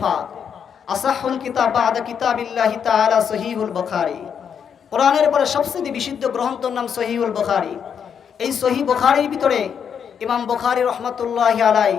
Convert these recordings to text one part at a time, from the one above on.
ইত্তেফাক আসাহুল কিতাব বাদা কিতাবিল্লাহি তাআলা সহিহুল বুখারী। কোরআনের পরে সবচেয়ে বিশুদ্ধ গ্রন্থর নাম সহিহুল বুখারী। এই সহি বুখারীর ভিতরে ইমাম বুখারী রহমাতুল্লাহ আলাই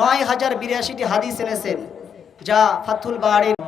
নয় হাজার বিরাশিটি হাদিস এনেছেন, যা ফাথুল বাড়ির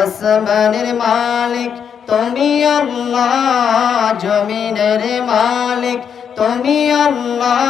আসমানের মালিক, তুমি আল্লাহ, জমিনের মালিক তুমি আল্লাহ,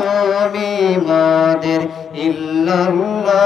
তুমি মোদের ইল্লাল্লাহ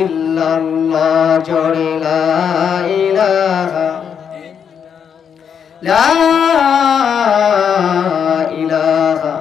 ইল্লাল্লাহ, জোরে লা ইলাহা লা ইলাহা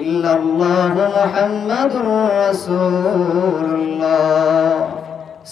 ইল্লাল্লাহু মুহাম্মাদুর রাসূলুল্লাহ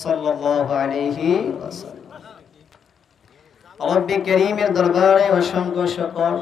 সাল্লাল্লাহু আলাইহি ওয়াসাল্লাম। রব্বি করিমের দরবারে অসংখ্য শুকর।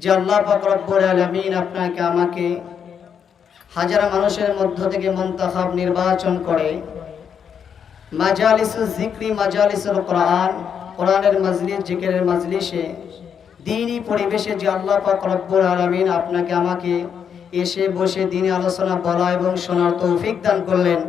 যে আল্লাহ রব্বুল আলামিন আপনাকে আমাকে হাজার মানুষের মধ্য থেকে মন্তাখাব নির্বাচন করে। মাজালিসুল জিক্রি মাজালিসুল কোরআন, কোরআনের মজলিস, জিকিরের মজলিসে দিনই পরিবেশে যে আল্লাহ পাক রব্বুল আলামিন আপনাকে আমাকে এসে বসে দিনে আলোচনা বলা এবং শোনার তৌফিক দান করলেন।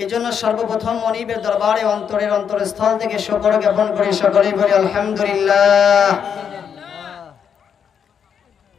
এজন্য সর্বপ্রথম মনিবের দরবারে অন্তরের অন্তরস্থল থেকে শকর জ্ঞাপন করে, সকলেই বলি, আলহামদুলিল্লাহ।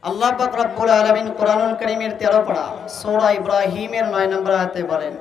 আল্লাহ পাক রব্বুল আলামিন কোরআনুল কারীমের 13 পড়া, সূরা ইব্রাহিমের 9 নম্বর আয়াতে বলেন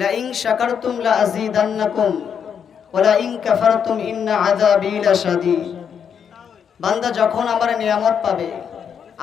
লা ইন শাকারতুম লা আযীদান্নাকুম, ওয়া লা ইন কাফারতুম ইন্না আযাবি লাশাদীদ বান্দা যখন আমার নিয়ামত পাবে,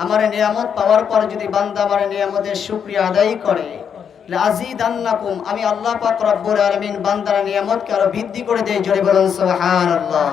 আমার নিয়ামত পাওয়ার পর যদি বান্দা আমার নিয়ামতের শুকরিয়া আদায় করে লাযীদান্নাকুম আমি আল্লাহ পাক রব্বুল আলামিন বান্দার নিয়ামতকে আরও বৃদ্ধি করে দেই, জোরে বলুন, সুবহানাল্লাহ।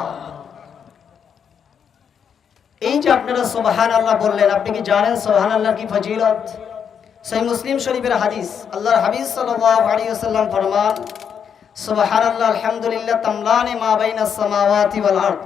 এই যে আপনারা সোবাহান আল্লাহ বললেন, আপনি কি জানেন সোবাহান আল্লাহ কি ফজিলত? সেই মুসলিম শরীফের হাদিস, আল্লাহর হাবিজ সাল্লাল্লাহু আলাইহি ওয়াসাল্লাম ফরমান সুবহান আল্লাহ আলহামদুলিল্লাহ, তামলানে মা বাইনা সামাওয়াতি ওয়াল আরদ।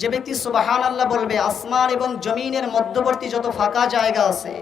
যে ব্যক্তি সুবহান আল্লাহ বলবে, আসমান এবং জমিনের মধ্যবর্তী যত ফাঁকা জায়গা আছে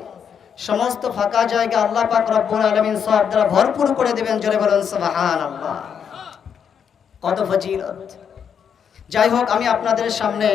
সমস্ত ফাঁকা জায়গা আল্লাহ পাক রব্বুল আলামিন সব দ্বারা ভরপুর করে দেবেন, জোরে বলুন সুবহান আল্লাহ কত ফজিলত। যাই হোক, আমি আপনাদের সামনে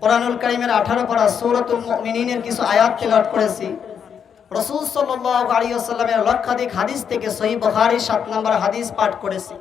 কোরআনুল কারিমের আঠারো পারা সৌরতুল মিনিনের কিছু আয়াত তেলাট করেছি। রসুল সাল্লাহ আলিয়াল্লামের লক্ষাধিক হাদিস থেকে সহি বখারি সাত নম্বর হাদিস পাঠ করেছি।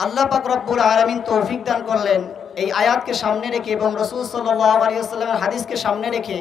আল্লাহ পাক রব্বুল আলমিন তৌফিক দান করলেন। এই আয়াতকে সামনে রেখে এবং রসুল সাল্লাহ আলিয়াল্লামের হাদিসকে সামনে রেখে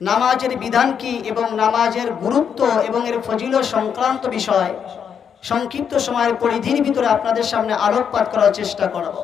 নামাজের বিধান কি এবং নামাজের গুরুত্ব এবং এর ফজিল সংক্রান্ত বিষয়, সংক্ষিপ্ত সময়ের পরিধির ভিতরে আপনাদের সামনে আলোকপাত করার চেষ্টা করব।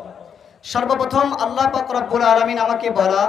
সর্বপ্রথম আল্লাহ পাক আলামিন আমাকে বলা,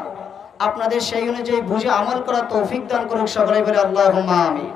আপনাদের সেই অনুযায়ী বুঝে আমল করা তৌফিক দান করুক সকলে বলে আল্লাহ আমি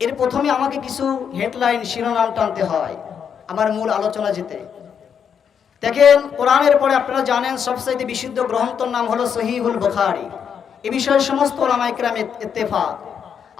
এর প্রথমে আমাকে কিছু হেডলাইন শিরোনাম টানতে হয়, আমার মূল আলোচনা যেতে। দেখেন, কোরআনের পরে আপনারা জানেন সবচাইতে বিশুদ্ধ গ্রন্থর নাম হলো সহিহুল বুখারী। এ বিষয়ে সমস্ত ওলামা ইত্তেফাক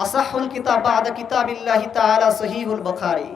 আসাহুল কিতাব বাদা কিতাবিল্লাহি তাআলা সহিহুল বুখারী।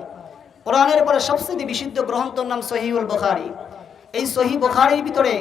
কোরআনের পরে সবচেয়ে বিশুদ্ধ গ্রন্থর নাম সহিউল বুখারী। এই সহি বুখারীর ভিতরে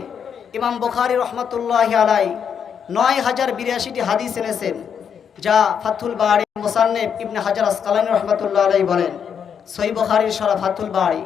ইমাম বুখারী রহমাতুল্লাহ আলাই নয় হাজার বিরাশিটি হাদিস এনেছেন, যা ফাথুল বাড়ি মোসান্নেব ইবনে হাজার আসকালানি রহমাতুল্লাহ আলাই বলেন। সহি বুখারীর সরা ফাথুল বাড়ি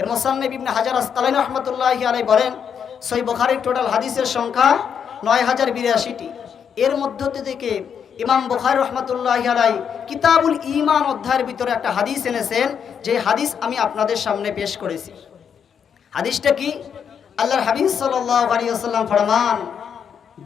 এর মোসান্নেব ইবনে হাজার আসকালানি রহমাতুল্লাহ আলাই বলেন সহি বুখারীর টোটাল হাদিসের সংখ্যা নয় হাজার বিরাশিটি। এর মধ্য থেকে ইমাম বুখারী রহমাতুল্লাহ আলাই কিতাবুল ইমান অধ্যায়ের ভিতরে একটা হাদিস এনেছেন, যে হাদিস আমি আপনাদের সামনে পেশ করেছি। হাদিসটা কি? আল্লাহর হাবিব ওয়াসাল্লাম ফরমান,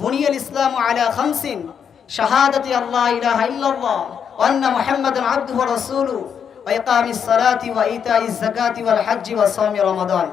বুনিয়াল ইসলাম আলা খামসিন, শাহাদাতি আল্লাহ ইলাহা ইল্লাল্লাহ, ওয়া আন্না মুহাম্মাদান আবদুহু ওয়া রাসূলুহু, ওয়া ইকামিস সালাতি ওয়া ইতাইজ যাকাতি ওয়াল হজ্জি ওয়া সাওমি রমাদান।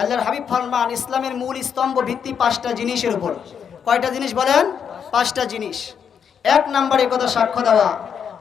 আল্লাহর হাবিব ফরমান, ইসলামের মূল স্তম্ভ ভিত্তি পাঁচটা জিনিসের উপর। কয়টা জিনিস বলেন? পাঁচটা জিনিস। এক নম্বরে কথা সাক্ষ্য দেওয়া,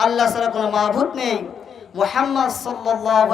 আল্লাহ ছাড়া কোনো মাহবুদ নেই। মোহাম্মদ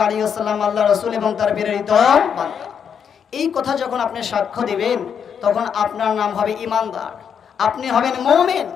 আলাইহি আল্লাহ রসুল এবং তার প্রেরিত এই কথা যখন আপনি সাক্ষ্য দিবেন, তখন আপনার নাম হবে ইমানদার, আপনি হবেন মুমিন।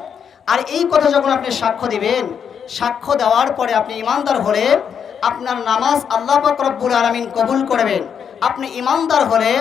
আর এই কথা যখন আপনি সাক্ষ্য দিবেন, সাক্ষ্য দেওয়ার পরে আপনি ইমানদার হলে আপনার নামাজ আল্লাহ রব্বুল আলামিন কবুল করবেন। আপনি ইমানদার হলে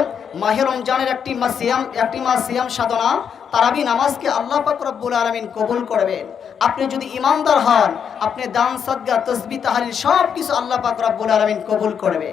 মাহে রমজানের একটি মাস সিয়াম একটি মাস সিয়াম সাধনা তারাবি নামাজকে আল্লাহ পাক রব্বুল আলামিন কবুল করবেন। আপনি যদি ইমানদার হন, আপনি দান সাদগা তসবি, তাহালিল সব কিছু আল্লাহ পাক রব্বুল আলামিন কবুল করবে।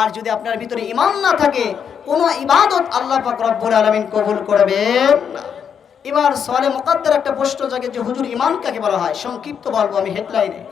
আর যদি আপনার ভিতরে ইমান না থাকে, কোনো ইবাদত আল্লাহ পাক রব্বুল আলামিন কবুল করবেন না। এবার সওয়ালে মুকাদ্দার একটা প্রশ্ন জাগে যে, হুজুর ইমান কাকে বলা হয়? সংক্ষিপ্ত বলব আমি হেডলাইনে।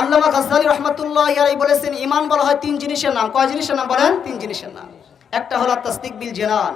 আল্লামা গাজদালি রহমতুল্লাহ আলাই বলেছেন ইমান বলা হয় তিন জিনিসের নাম। কয় জিনিসের নাম বলেন? তিন জিনিসের নাম। একটা হলো তাসদিক বিল জেনান।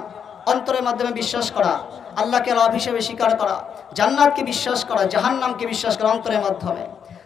অন্তরের মাধ্যমে বিশ্বাস করা, আল্লাহকে রব হিসেবে স্বীকার করা, জান্নাতকে বিশ্বাস করা, জাহান্নামকে বিশ্বাস করা অন্তরের মাধ্যমে।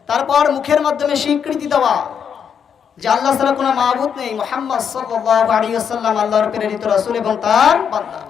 তারপর মুখের মাধ্যমে স্বীকৃতি দেওয়া, যে আল্লাহ ছাড়া কোনো মাহবুদ নেই, মোহাম্মদ ওয়াসাল্লাম আল্লাহর প্রেরিত রাসূল এবং তার বান্দা।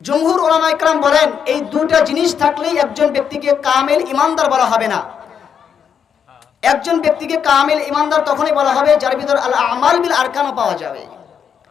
জমহুর ওলামা ইকরাম বলেন, এই দুটা জিনিস থাকলেই একজন ব্যক্তিকে কামেল ইমানদার বলা হবে না। একজন ব্যক্তিকে কামেল ইমানদার তখনই বলা হবে, যার ভিতর আল আমাল বিল আরকানও পাওয়া যাবে।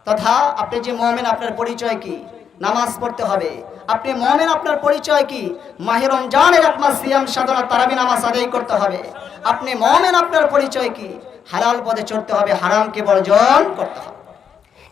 তথা আপনি যে মমেন, আপনার পরিচয় কি? নামাজ পড়তে হবে। আপনি মমেন, আপনার পরিচয় কি? মাহে রমজানের এক সিয়াম, সাধনা, তারাবি নামাজ আদায় করতে হবে। আপনি মমেন, আপনার পরিচয় কি? হালাল পদে চড়তে হবে, হারামকে বর্জন করতে হবে।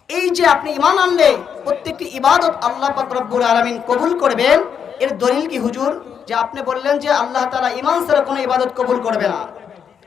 এই যে আপনি ইমান আনলে, প্রত্যেকটি ইবাদত আল্লাহ পাক রব্বুল আলামিন কবুল করবেন। এর দলিল কি হুজুর? যে আপনি বললেন যে আল্লাহ তাআলা ইমান ছাড়া কোনো ইবাদত কবুল করবে না।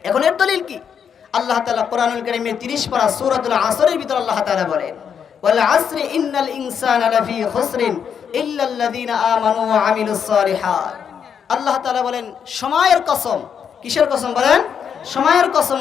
এখন এর দলিল কি? আল্লাহ তাআলা কোরআনুল কারীমের 30 পারা সূরাতুল আসরের ভিতর আল্লাহ তাআলা বলেন আল্লাহ তাআলা বলেন কসম। কিসের কসম বলেন? কসম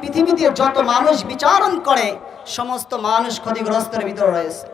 পৃথিবীতে যত মানুষ বিচারণ করে, সমস্ত মানুষ ক্ষতিগ্রস্তের ভিতরে রয়েছে।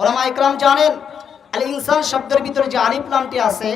ওলামা ইকরাম জানেন, আল ইনসান শব্দের ভিতরে যে আলিফলামটি আছে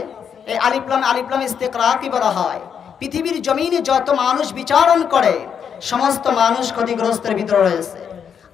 এই আলিফলাম আলিফলাম ইস্তেকরাকি বলা হয়? পৃথিবীর জমিনে যত মানুষ বিচারণ করে, সমস্ত মানুষ ক্ষতিগ্রস্তের ভিতরে রয়েছে।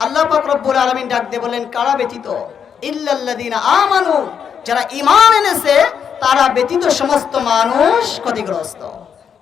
আল্লাহ রব্বুল আলামিন ডাক দিয়ে বলেন কারা ব্যতীত? ইল্লাল্লাযীনা আমানু, যারা ঈমান এনেছে, তারা ব্যতীত সমস্ত মানুষ ক্ষতিগ্রস্ত।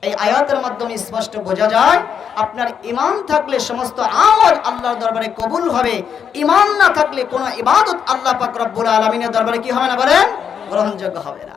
এই আয়াতের মাধ্যমে স্পষ্ট বোঝা যায়, আপনার ইমান থাকলে সমস্ত আমল আল্লাহর দরবারে কবুল হবে ইমান না থাকলে কোনো ইবাদত আল্লাহ পাক রব্বুল আলামিনের দরবারে কি হবে না বলেন? গ্রহণযোগ্য হবে না।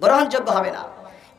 গ্রহণযোগ্য হবে না।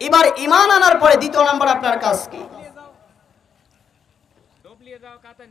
এবার ইমান আনার পরে দ্বিতীয় নাম্বার আপনার কাজ কি?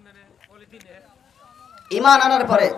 মানে ইমান আনার পরে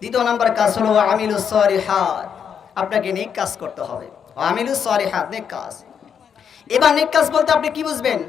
দ্বিতীয় নাম্বার কাজ হলো আমিলু সরিহাত আপনাকে নেক কাজ করতে হবে। আমিলু সরিহাত নেক কাজ। এবার নেক কাজ বলতে আপনি কি বুঝবেন?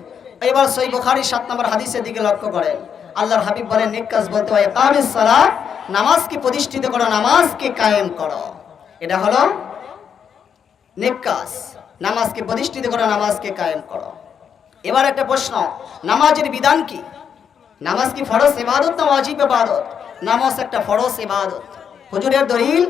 এবার সই বুখারী সাত নম্বর হাদিসের দিকে লক্ষ্য করেন। আল্লাহর হাবিব বলেন, নেক কাজ বলতে হয় কামিস সালাত, নামাজকে প্রতিষ্ঠিত করো, নামাজকে কায়েম করো। এটা হলো নেক কাজ নামাজকে প্রতিষ্ঠিত করো নামাজকে কায়েম করো এবার একটা প্রশ্ন নামাজের বিধান কি নামাজ কি ফরজ ইবাদত না ওয়াজিব ইবাদত নামাজ একটা ফরজ ইবাদত হুজুরের দলিল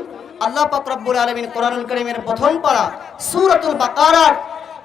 আল্লাহ পাক রব্বুল আলামিন কোরআনুল কারীমের প্রথম পারা সূরাতুল বাকারার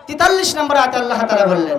43 নম্বর আয়াতে আল্লাহ তাআলা বললেন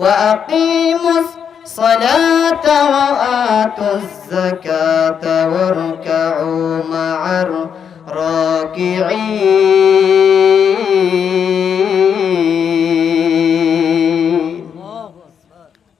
ওয়া আকিমুস الصلاة وآتوا الزكاة واركعوا مع الراكعين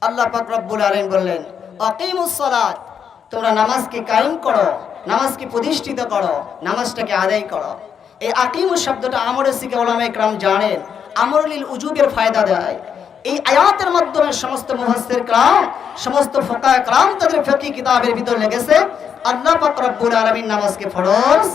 আল্লাহ পাক রব্বুল আলামিন বললেন আকিমুস সালাত তোমরা নামাজকে কায়েম করো নামাজকে প্রতিষ্ঠিত করো নামাজটাকে আদায় করো এই আকিমু শব্দটা আমরের সিকে ওলামা একরাম জানেন আমরুলিল উজুবের ফায়দা দেয় এই আয়াতের মাধ্যমে সমস্ত মুহাসসির کرام সমস্ত ফোকা کرام তাদের ফিকহি কিতাবের ভিতর লেগেছে আল্লাহ পাক রব্বুল আলামিন নামাজকে ফরজ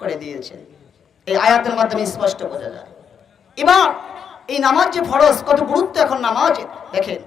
করে দিয়েছেন এই আয়াতের মাধ্যমে স্পষ্ট বোঝা যায়। এবার এই নামাজ যে ফরজ, কত গুরুত্ব এখন নামাজ, দেখেন।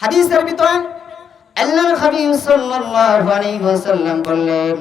হাদিসের ভিতরে আল্লাহর হাবিব সাল্লাল্লাহু আলাইহি ওয়াসাল্লাম বললেন,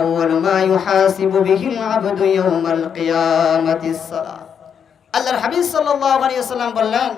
আউয়ালু মা ইউহাসিবু আবদু ইয়াউমাল কিয়ামাতিস আল্লাহর হাবিব সাল্লাল্লাহু আলাইহি ওয়াসাল্লাম বললেন,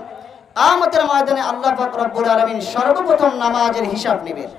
কিয়ামতের ময়দানে আল্লাহ পাক রব্বুল আলামিন সর্বপ্রথম নামাজের হিসাব নেবেন।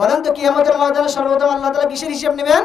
বলেন তো কিয়ামতের ময়দানে সর্বপ্রথম আল্লাহ তাআলা কিসের হিসাব নেবেন?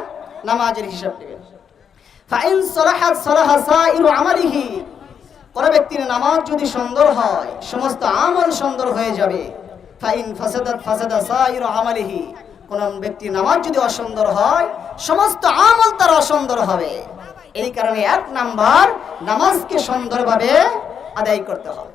নামাজের হিসাব নেবেন। ফাইন সলাহাত সলাহা সাইরু আমালিহি। কোন ব্যক্তির নামাজ যদি সুন্দর হয়, সমস্ত আমল সুন্দর হয়ে যাবে। ফাইন ফাসাদাত ফাসাদা সাইরু আমালিহি। কোন ব্যক্তির নামাজ যদি অসুন্দর হয়, সমস্ত আমল তার অসুন্দর হবে। এই কারণে এক নাম্বার, নামাজকে সুন্দরভাবে আদায় করতে হবে।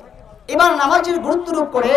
এবার নামাজের গুরুত্বরূপ করে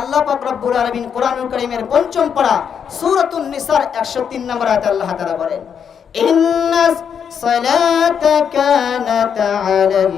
আল্লাহ পাক রব্বুল আলামিন কোরআনুল কারীমের পঞ্চম পারা সূরাতুন নিসার 103 নম্বর আয়াতে আল্লাহ তাআলা বলেন ইন্নাস সালাতা কানাত আলাল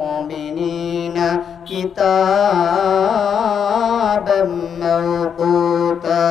মুমিনিনা কিতাবাম মাওকুতা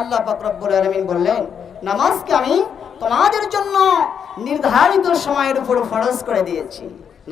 আল্লাহ পাক রব্বুল আলামিন বললেন, নামাজকে আমি তোমাদের জন্য নির্ধারিত সময়ের উপর ফরজ করে দিয়েছি।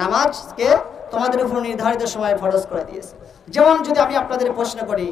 নামাজকে তোমাদের উপর নির্ধারিত সময়ে ফরজ করে দিয়েছি। যেমন যদি আমি আপনাদের প্রশ্ন করি,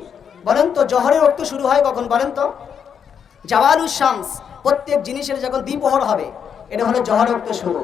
বলেন তো, জহরের রক্ত শুরু হয় কখন বলেন তো? জাওয়ালু শামস প্রত্যেক জিনিসের যখন দ্বিপহর হবে, এটা হলো জহরক্ত শুরু।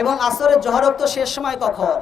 এবং আসরের জহরক্ত শেষ সময় কখন?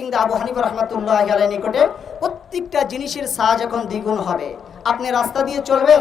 ইংদা আবু হানিফ রহমতুল্লাহ আলাই নিকটে প্রত্যেকটা জিনিসের সা যখন দ্বিগুণ হবে, আপনি রাস্তা দিয়ে চলবেন,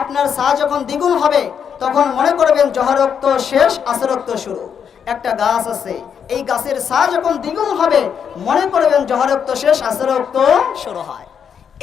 আপনার সা যখন দ্বিগুণ হবে, তখন মনে করবেন জহরক্ত শেষ, আসরক্ত শুরু। একটা গাছ আছে, এই গাছের সা যখন দ্বিগুণ হবে, মনে করবেন জহরক্ত শেষ, আসরক্ত শুরু হয়।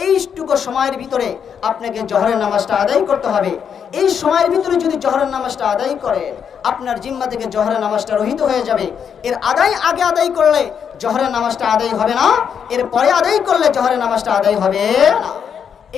এইটুকু সময়ের ভিতরে আপনাকে জহরের নামাজটা আদায় করতে হবে। এই সময়ের ভিতরে যদি জহরের নামাজটা আদায় করেন, আপনার জিম্মা থেকে জহরের নামাজটা রহিত হয়ে যাবে। এর আদায় আগে আদায় করলে জহরের নামাজটা আদায় হবে না, এর পরে আদায় করলে জহরের নামাজটা আদায় হবে না।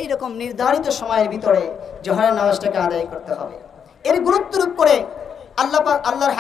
এইরকম নির্ধারিত সময়ের ভিতরে জহরের নামাজটাকে আদায় করতে হবে। এর গুরুত্বের করে আল্লাহ আল্লাহর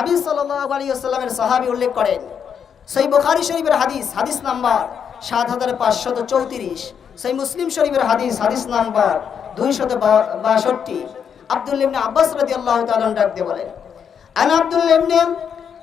আলাইহি ওয়াসাল্লামের সাহাবী উল্লেখ করেন, সেই বুখারী শরীফের হাদিস হাদিস নাম্বার সাত হাজার পাঁচশত চৌত্রিশ। সেই মুসলিম শরীফের হাদিস হাদিস নাম্বার দুইশত বাষট্টি। আব্দুল ইবনে আব্বাস রাদিয়াল্লাহু তাআলা ডাক দিয়ে বলেন, আন আব্দুল ইবনে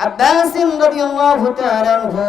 আব্বাস রাদিয়াল্লাহু তাআলা আনহু।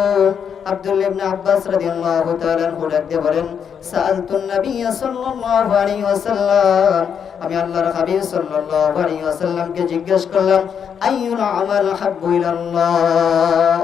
আব্দুল ইবনে আব্বাস রাদিয়াল্লাহু তাআলা আনহু ডাক দিয়ে বলেন সাআলতুন নবী সাল্লাল্লাহু আলাইহি ওয়াসাল্লাম। আমি আল্লাহর হাবিব সাল্লাল্লাহু আলাইহি ওয়াসাল্লামকে জিজ্ঞেস করলাম, আইয়ুল আমাল হাব্বু ইলাল্লাহ?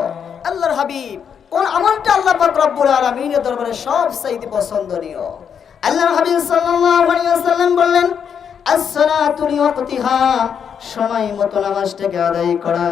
আমলটা আল্লাহ পাক রব্বুল আলামিনের দরবারে সবচাইতে পছন্দনীয়। আল্লাহর হাবিব সাল্লাল্লাহু আলাইহি ওয়াসাল্লাম বললেন as-salatu লিওয়াক্তিহা সময় মতো নামাজটাকে আদায় করা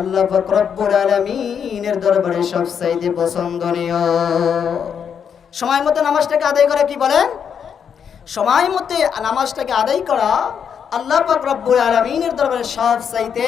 আল্লাহ পাক রব্বুল আলামিনের দরবারে সবচাইতে পছন্দনীয়। সময় মতো নামাজটাকে আদায় করা কি বলেন? সময় মতে নামাজটাকে আদায় করা আল্লাহ পাক রব্বুল আলামিনের দরবারে সবচাইতে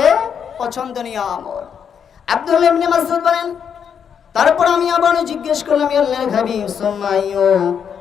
পছন্দনীয় আমল। আব্দুল্লাহ ইবনে মাসউদ বলেন তারপর আমি আবার জিজ্ঞেস করলাম আল্লাহর হাবিব, সুম্মাইয়ো।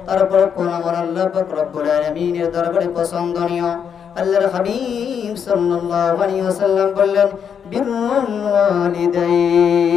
তারপর কোন আমার আল্লাহ রব্বুল আলামিনের দরবারে পছন্দনীয় আল্লাহর হাবিব সাল্লাল্লাহু আলাইহি ওয়াসাল্লাম বললেন বিরুল ওয়ালিদাইন।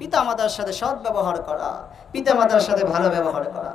পিতামাতার সাথে সৎ ব্যবহার করা পিতামাতার সাথে ভালো ব্যবহার করা।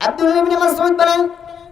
আব্দুল্লাহ ইবনে মাসউদ বলেন,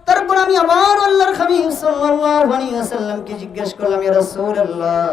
তারপর আমি আবার আল্লাহর হাবিব সাল্লাল্লাহু আলাইহি ওয়াসাল্লামকে জিজ্ঞেস করলাম ইয়া রাসূলুল্লাহ,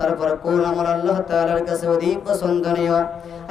তারপর কোন আমার আল্লাহ তাআলার কাছে অধিক পছন্দনীয়?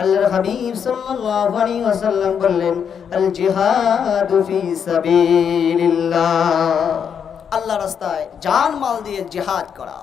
আল্লাহর হাবিব সাল্লাল্লাহু আলাইহি ওয়াসাল্লাম বললেন, আল জিহাদু ফি সাবিলিল্লাহ। আল্লাহ রাস্তায় জান মাল দিয়ে জিহাদ করা।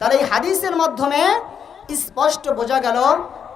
তার এই হাদিসের মাধ্যমে স্পষ্ট বোঝা গেল,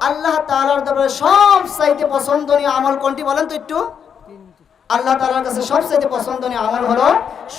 আল্লাহ তাআলার দরবারে সব চাইতে পছন্দনীয় আমল কোনটি বলেন তো একটু? আল্লাহ তাআলার কাছে সবচেয়ে পছন্দনীয় আমল হলো,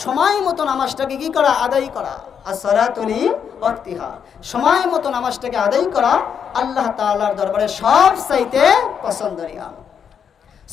সময় মতো নামাজটাকে কি করা, আদায় করা। আর সরাতুলি ওয়াক্তিহা। সময় মতো নামাজটাকে আদায় করা আল্লাহ তাআলার দরবারে সব চাইতে পছন্দনীয় আমল।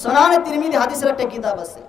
সোনানে তিরমিজি হাদিসের একটা কিতাব আছে।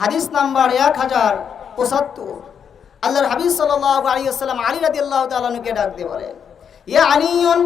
হাদিস নাম্বার এক হাজার পঁচাত্তর। আল্লাহর হাবিব সাল্লাল্লাহু আলাইহি ওয়াসাল্লাম আলী রাদিয়াল্লাহু তাআলা নুকে ডাক দিয়ে বলেন ইয়া আলিয়ুন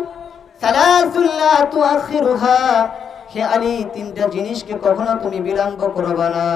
হে আলী, তিনটা জিনিসকে কখনো তুমি বিলম্ব করবে না।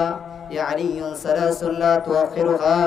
লা তুআখিরুহা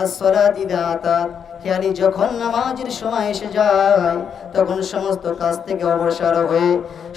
আস-সালাত ইযা আতাত হে আলী যখন নামাজের সময় এসে যায়, তখন সমস্ত কাজ থেকে অবসর হয়ে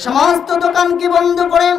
সমস্ত দোকানকে বন্ধ করে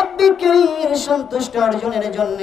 অবিক্রির সন্তুষ্ট অর্জনের জন্য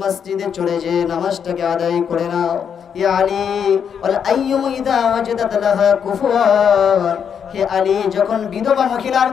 মসজিদে চলে যে নামাজটাকে আদায় করে নাও। ইয়া আলী ওয়াল আইয়ুম ইদা ওয়াজাদাত লাহা কুফুয়ান। হে আলী, যখন বিধবা মহিলার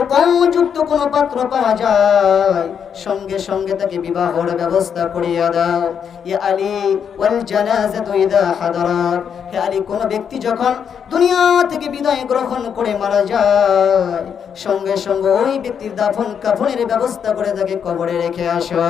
উপযুক্ত কোন পাত্র পাওয়া যায়। সঙ্গে সঙ্গে তাকে বিবাহর ব্যবস্থা করিয়া দাও। ইয়া আলী, ওয়াল জানাজাতু ইদা হাদারাত হে আলী, কোন ব্যক্তি যখন দুনিয়া থেকে বিদায় গ্রহণ করে মারা যায়, সঙ্গে সঙ্গে ওই ব্যক্তির দাফন কাফনের ব্যবস্থা করে তাকে কবরে রেখে আসো।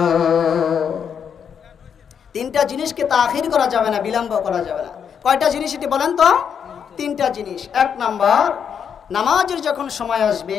তিনটা জিনিসকে তাখির করা যাবে না, বিলম্ব করা যাবে না। কয়টা জিনিস এটি বলেন তো? তিনটা জিনিস। এক নাম্বার, নামাজের যখন সময় আসবে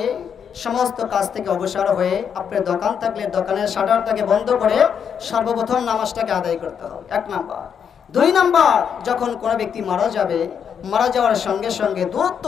সমস্ত কাজ থেকে অবসর হয়ে আপনার দোকান থাকলে দোকানের শাটারটাকে বন্ধ করে সর্বপ্রথম নামাজটাকে আদায় করতে হবে। এক নাম্বার। দুই নাম্বার, যখন কোনো ব্যক্তি মারা যাবে, মারা যাওয়ার সঙ্গে সঙ্গে দ্রুত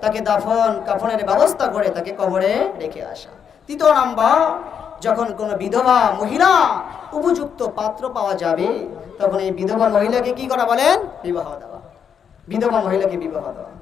তাকে দাফন, কাফনের ব্যবস্থা করে তাকে কবরে রেখে আসা। তৃতীয় নাম্বার, যখন কোনো বিধবা মহিলা উপযুক্ত পাত্র পাওয়া যাবে, তখন এই বিধবা মহিলাকে কি করা বলেন? বিবাহ দেওয়া। বিধবা মহিলাকে বিবাহ দেওয়া।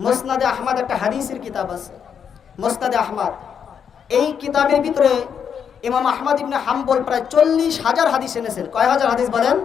মোসনাদে আহমদ একটা হাদিসের কিতাব আছে। মোস্তাদে আহমদ। এই কিতাবের ভিতরে ইমাম আহমদ ইবনে হাম্বল প্রায় চল্লিশ হাজার হাদিস এনেছেন। কয় হাজার হাদিস বলেন?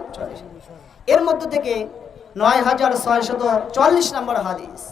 এর মধ্য থেকে নয় হাজার ছয়শত চল্লিশ নম্বর হাদিস।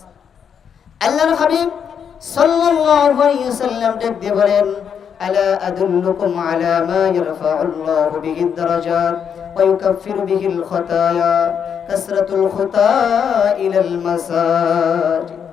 আল্লাহ হাবিব সাল্লাম ডেক দিয়ে বলেন, আলা আদুল্লুকুম আলা মা বিহি দারাজাত ওয়া ইউকাফফিরু বিহিল খাতায়া কাসরাতুল ইলাল মাসাজিদ।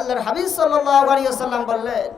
আল্লাহর হাবিব সাল্লাম বললেন,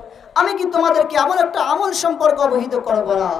আমি কি তোমাদেরকে এমন একটা আমল সম্পর্কে অবহিত করব না?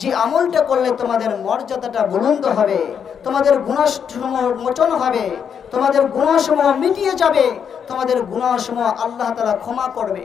যে আমলটা করলে তোমাদের মর্যাদাটা বুলন্দ হবে, তোমাদের গুণাসমূহ মোচন হবে, তোমাদের গুণাসমূহ মিটিয়ে যাবে, তোমাদের গুণাসমূহ আল্লাহ তালা ক্ষমা করবে।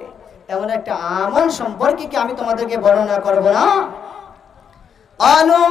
এমন একটা আমল সম্পর্কে কি আমি তোমাদেরকে বর্ণনা করব না? আলো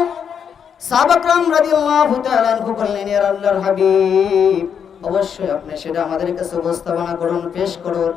সাবাকরাম রাদিয়াল্লাহু তাআলা বললেন হাবিব অবশ্যই আপনি সেটা আমাদের কাছে উপস্থাপনা করুন, পেশ করুন।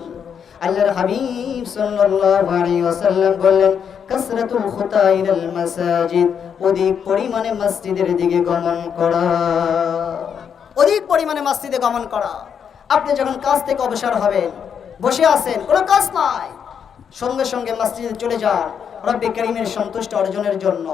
আল্লাহর হাবিব সাল্লাল্লাহু আলাইহি ওয়াসাল্লাম বললেন, কাসরাতুল খুতা ইলাল মাসাজিদ, অধিক পরিমাণে মসজিদের দিকে গমন করা। অধিক পরিমাণে মসজিদে গমন করা। আপনি যখন কাজ থেকে অবসর হবেন, বসে আছেন, কোনো কাজ নাই, সঙ্গে সঙ্গে মসজিদে চলে যান, রব্বে করিমের সন্তুষ্ট অর্জনের জন্য।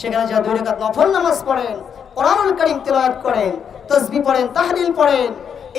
সেখানে যা দুই রেখাত নফল নামাজ পড়েন, কোরআনুল করিম তেলাওয়াত করেন তসবি পড়েন, তাহলিল পড়েন।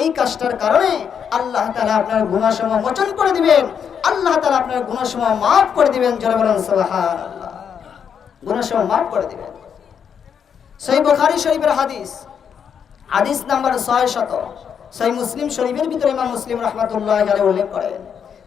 এই কাজটার কারণে আল্লাহ তাআলা আপনার গুনাহসমূহ মোচন করে দিবেন। আল্লাহ তাআলা আপনার গুনাহসমূহ মাফ করে দিবেন। জোরে বলেন গুনাহসমূহ মাফ করে দিবেন। শরীফের হাদিস। হাদিস নাম্বার ছয় শত। সেই মুসলিম শরীফের ভিতরে ইমাম মুসলিম রহমাতুল্লাহ আলাইহি উল্লেখ করেন,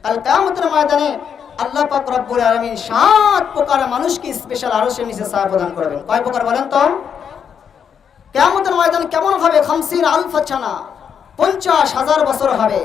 কাল কিয়ামতের ময়দানে আল্লাহ পাক রব্বুল আলামিন সাত প্রকার মানুষকে স্পেশাল আরও সে নিচে ছায়া প্রদান করবেন। কয় প্রকার বলেন তো? কিয়ামতের ময়দান কেমন হবে? খামসিন আলফা ছানা। পঞ্চাশ হাজার বছর হবে।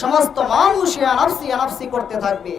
সমস্ত মানুষ আনাফসি আনাফসি করতে থাকবে।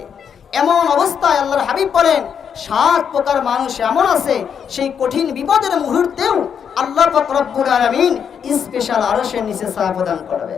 এমন অবস্থায় আল্লাহর হাবিব বলেন, সাত প্রকার মানুষ এমন আছে, সেই কঠিন বিপদের মুহূর্তেও আল্লাহ রব্বুল আলামিন স্পেশাল আরশের নিচে ছায়া প্রদান করবে।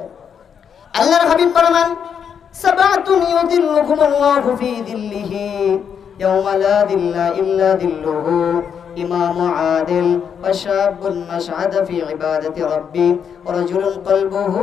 আল্লাহর হাবিব ফরমান সাবাতুন ফি দিল্লিহি ইয়াওমা লা দিল্লা ইল্লা দিল্লুহু। إمام عادل وشاب نشعد في عبادة ربي ورجل قلبه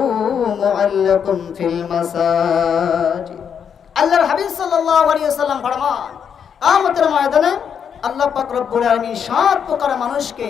معلق في المساجد আল্লাহর হাবিব সাল্লাল্লাহু আলাইহি ওয়াসাল্লাম ফরমান কিয়ামতের ময়দানে আল্লাহ পাক রব্বুল আলামিন সাত প্রকার মানুষকে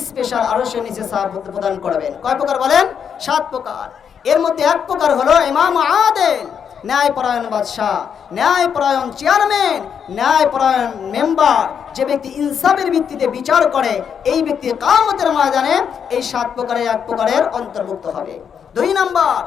স্পেশাল আরশের নিচে ছায়া প্রদান করবেন কয় প্রকার বলেন সাত প্রকার এর মধ্যে এক প্রকার হলো ইমাম আদেল ন্যায় পরায়ণ বাদশাহ ন্যায় পরায়ণ চেয়ারম্যান ন্যায় পরায়ণ মেম্বার যে ব্যক্তি ইনসাফের ভিত্তিতে বিচার করে, এই ব্যক্তি কামতের ময়দানে এই সাত প্রকারের এক প্রকারের অন্তর্ভুক্ত হবে। দুই নাম্বার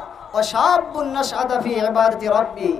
রব্বি।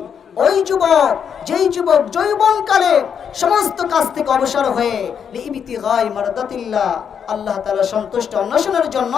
ওই যুবক, যেই যুবক যৌবনকালে সমস্ত কাজ থেকে অবসর হয়ে লিবিতি গায় মারদাতিল্লাহ, আল্লাহ তাআলা সন্তুষ্ট অন্বেষণের জন্য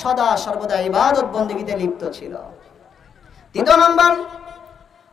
সদা সর্বদা ইবাদত বন্দেগীতে লিপ্ত ছিল। তৃতীয় নম্বর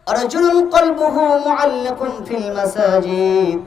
রাজুলুন কলবুহু মুআল্লাকুন ফিল মাসাজিদ।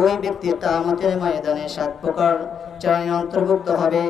ওই ব্যক্তি কামতের ময়দানে সাত প্রকার চাই অন্তর্ভুক্ত হবে,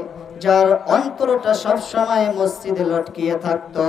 যার অন্তরটা সবসময় মসজিদে লটকিয়ে থাকতো।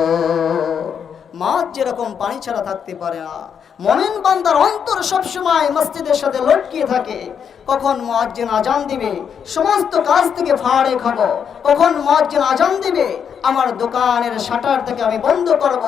মাছ যেরকম পানি ছাড়া থাকতে পারে না মমিন বান্দার অন্তর সবসময় মসজিদের সাথে লটকিয়ে থাকে। কখন মুয়াজ্জিন আজান দিবে, সমস্ত কাজ থেকে ফাড়ে খাব। কখন মুয়াজ্জিন আজান দিবে, আমার দোকানের শাটার থেকে আমি বন্ধ করব।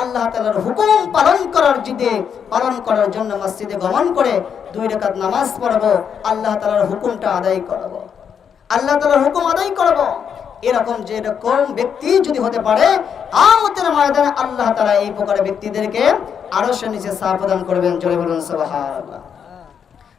আল্লাহ তাআলার হুকুম পালন করার জিদে, পালন করার জন্য মসজিদে গমন করে দুই রাকাত নামাজ পড়ব। আল্লাহ তাআলার হুকুমটা আদায় করব। আল্লাহ তাআলার হুকুম আদায় করব। এরকম যে এরকম ব্যক্তি যদি হতে পারে আমতের ময়দানে আল্লাহ তারা এই প্রকার ব্যক্তিদেরকে আরও সে নিচে সাহ প্রদান করবেন। জোরে বলুন, সুবহানাল্লাহ।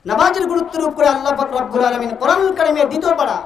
নামাজের গুরুত্বের উপরে আল্লাহ পাক রব্বুল আলামিন কোরআনুল কারীমের দ্বিতীয় পারা,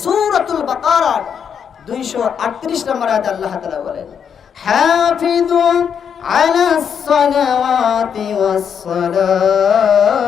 সূরাতুল বাকারার 238 নম্বর আয়াতে আল্লাহ তাআলা বলেন হাফিজু আলাস সালাওয়াতি ওয়াস সালাতিল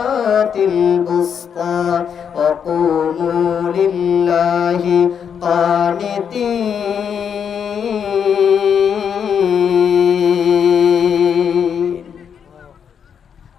বুসতা ওয়া কুমু লিল্লাহি قانتين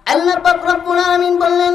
আল্লাহ পাক রব্বুল আলামিন বললেন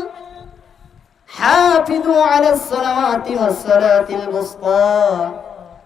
হাফিজু আলাস সালাওয়াতি ওয়াস সালাতিল বুসতা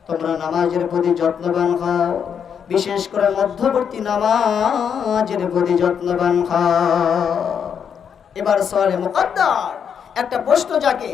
তোমরা নামাজের প্রতি যত্নবান হও বিশেষ করে মধ্যবর্তী নামাজের প্রতি যত্নবান এবার সওয়ালে মুকদ্দার, একটা প্রশ্ন যাকে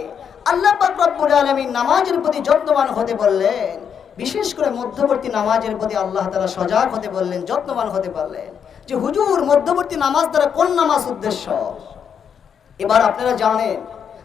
আল্লাহ পাক রব্বুল আলামিন নামাজের প্রতি যত্নবান হতে বললেন, বিশেষ করে মধ্যবর্তী নামাজের প্রতি আল্লাহ তাআলা সজাগ হতে বললেন, যত্নবান হতে বললেন যে, হুজুর, মধ্যবর্তী নামাজ দ্বারা কোন নামাজ উদ্দেশ্য? এবার আপনারা জানেন,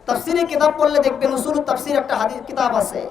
তাফসিরে কিতাব পড়লে দেখবেন উসুল তাফসির একটা হাদিস, কিতাব আছে।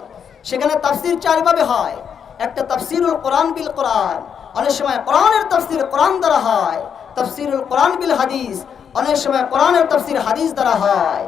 সেখানে তাফসির চারভাবে হয়। একটা তাফসিরুল কোরআন বিল কোরআন। অনেক সময় কোরআনের তাফসির কোরআন দ্বারা হয়, তফসিরুল কোরআন বিল হাদিস, অনেক সময় কোরআনের তফসির হাদিস দ্বারা হয়।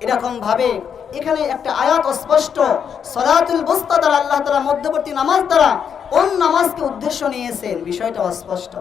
এরকম ভাবে এখানে একটা আয়াত অস্পষ্ট, সলাতুল বুস্তা দ্বারা আল্লাহ তাআলা মধ্যবর্তী নামাজ দ্বারা কোন নামাজকে উদ্দেশ্য নিয়েছেন? বিষয়টা অস্পষ্ট।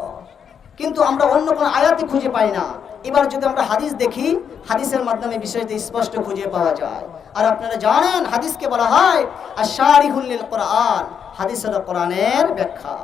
কিন্তু আমরা অন্য কোনো আয়াতই খুঁজে পাই না। এবার যদি আমরা হাদিস দেখি, হাদিসের মাধ্যমে বিষয়টি স্পষ্ট খুঁজে পাওয়া যায়। আর আপনারা জানেন, হাদিসকে বলা হয় আর শারিহুল্লিল কোরআন। হাদিস হলো কোরআনের ব্যাখ্যা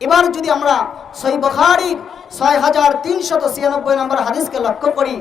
এবার যদি আমরা সই বখারির ছয় হাজার তিনশত ছিয়ানব্বই নম্বর হাদিসকে লক্ষ্য করি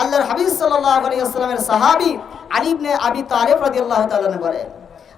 আল্লাহর হাবিব সাল্লাল্লাহু আলাইহি ওয়াসাল্লামের সাহাবী আলী ইবনে আবি তালিব রাদিয়াল্লাহু তাআলা বলেন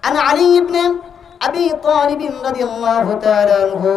আনা আলী ইবনে আবি তালিব রাদিয়াল্লাহু তাআলা আনহু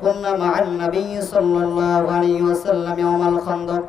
كنا مع النبي صلى الله عليه وسلم يوم الخندق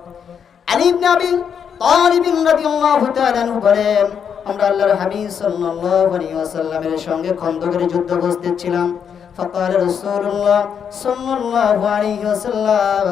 আলী ইবনে আবি তালিব রাদিয়াল্লাহু তাআলা আনহু বলেন আমরা আল্লাহর হাবিব সাল্লাল্লাহু আলাইহি ওয়াসাল্লামের সঙ্গে খন্দকের যুদ্ধ উপস্থিত ছিলাম فقال رسول الله صلى الله عليه وسلم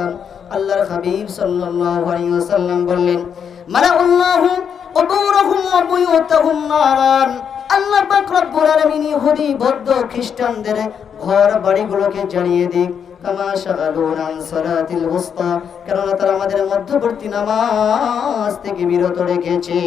আল্লাহর হাবিব সাল্লাল্লাহু আলাইহি ওয়াসাল্লাম বললেন মালাউল্লাহু কুবুরহুম ওয়া বুয়ুতাহুম নারান আল্লাহ পাক রব্বুল আলামিন ইহুদি বৌদ্ধ খ্রিস্টানদের ঘর বাড়িগুলোকে জ্বালিয়ে দিক কামা শাগালুন আন সালাতিল উস্তা কেননা তারা আমাদের মধ্যবর্তী নামাজ থেকে বিরত রেখেছে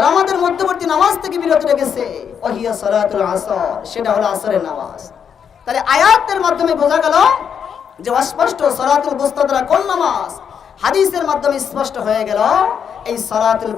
তারা আমাদের মধ্যবর্তী নামাজ থেকে বিরত রেখেছে। সেটা হলো আসরের নামাজ। তাহলে আয়াতের মাধ্যমে বোঝা গেল যে অস্পষ্ট কোন নামাজ? হাদিসের মাধ্যমে স্পষ্ট হয়ে গেল এই সালাতুল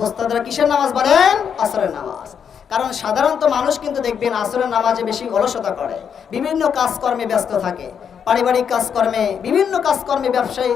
কিসের নামাজ বলেন? আসরের নামাজ। কারণ সাধারণত মানুষ কিন্তু দেখবেন আসরের নামাজে বেশি অলসতা করে, বিভিন্ন কাজকর্মে ব্যস্ত থাকে। পারিবারিক কাজকর্মে, বিভিন্ন কাজকর্মে ব্যবসায়ী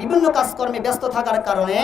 বিভিন্ন কাজকর্মে ব্যস্ত থাকার কারণে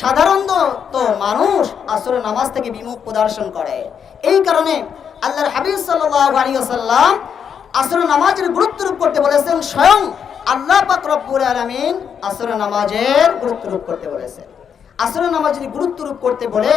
সাধারণত মানুষ আসরের নামাজ থেকে বিমুখ প্রদর্শন করে। এই কারণে আল্লাহর হাবিব সাল্লাল্লাহু আলাইহি ওয়াসাল্লাম আসরের নামাজের গুরুত্ব রূপ করতে বলেছেন, স্বয়ং আল্লাহ পাক রব্বুল আলামিন আসরের নামাজের গুরুত্ব রূপ করতে বলেছেন। আসরের নামাজের গুরুত্ব রূপ করতে বলে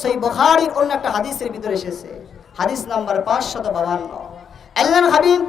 সেই বুখারীর অন্য একটা হাদিসের ভিতরে এসেছে। হাদিস নাম্বার 552 আল্লাহর হাবিব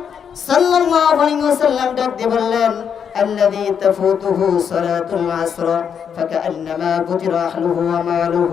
সাল্লাল্লাহু আলাইহি ওয়াসাল্লাম ডাক দিয়ে বললেন الذي تفوته صلاة العصر فكأنما بتر أهله وماله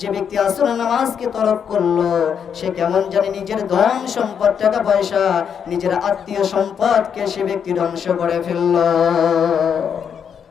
যে ব্যক্তি আসর নামাজকে তরক করলো সে কেমন জানি নিজের ধন সম্পদ টাকা পয়সা নিজের আত্মীয় সম্পদকে সে ব্যক্তি ধ্বংস করে ফেললো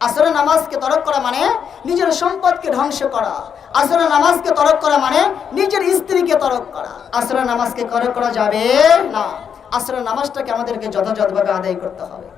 আসরে নামাজকে তরক করা মানে নিজের সম্পদকে ধ্বংস করা। আসরে নামাজকে তরক করা মানে নিজের স্ত্রীকে তরক করা। আসরে নামাজকে তরক করা যাবে না। আসরে নামাজটাকে আমাদেরকে যথাযথভাবে আদায় করতে হবে।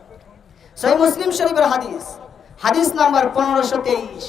সহি মুসলিম শরীফের হাদিস হাদিস নাম্বার পনেরোশো তেইশ।